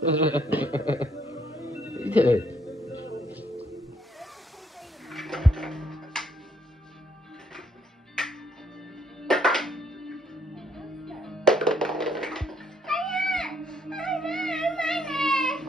he did.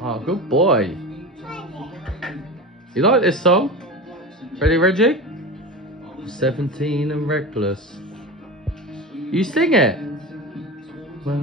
Oh, good boy. You like this song? Ready, Reggie? 17 and reckless. You sing it. You're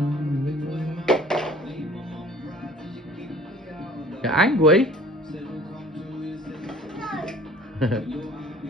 angry?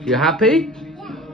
you happy?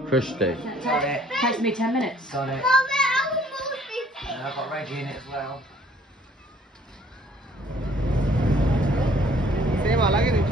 Christy. Got it. Takes me 10 minutes. Got it. Mom, uh, I've got Reggie in it as well.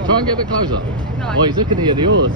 Try and get a bit closer. Oh, he's looking at you, the yours.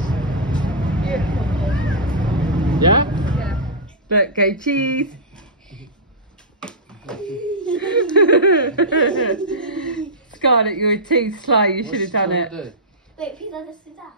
Yeah? Look, go cheese. Scarlett, you were too slow. You should have done it. Wait, please let us do that.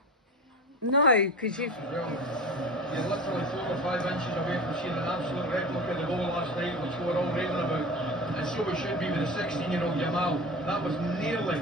No, because you've. You're literally four or five inches away from seeing an absolute replica of the goal last night, which we're all raving about. And so we should be with the 16 year old Yamal. That was nearly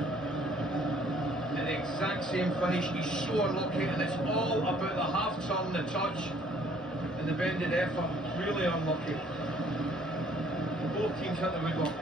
the exact same finish. He's so unlucky, and it's all about the half turn, the touch, and the bended effort. Really unlucky. Both teams hit the woodwork.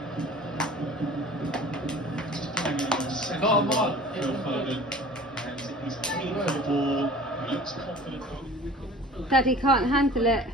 Come on. Phil Foden. And he's keen the ball. He looks confident. Daddy can't handle it.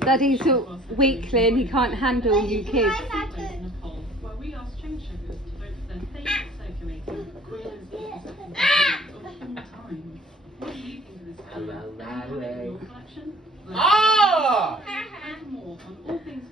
Daddy's a weakling. He can't handle you kids. Well, we asked Change Checkers to vote for their favourite circulating Queen's of all time. What do you think of this colour? Your collection? Ah! More on all things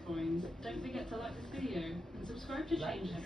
don't forget to like this video and subscribe to Change to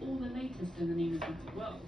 all the latest the.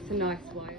It's a nice on.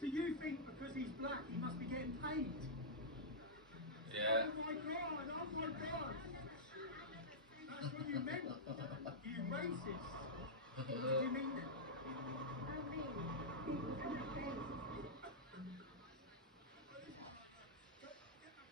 So you think because he's black, he must be getting paid? Yeah. Oh my god, oh my god. That's what you meant. you racist. you mean it?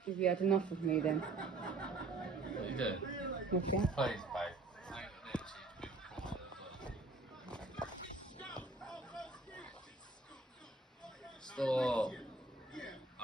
Have you had enough of me then? What you doing? Nothing. Please, babe. Stop.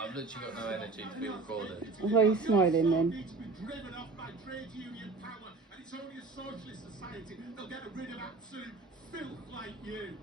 I've literally got no energy to be recorded. Why are you smiling then? Need to be driven off by trade union power, and it's only a socialist society that'll get rid of absolute filth like you.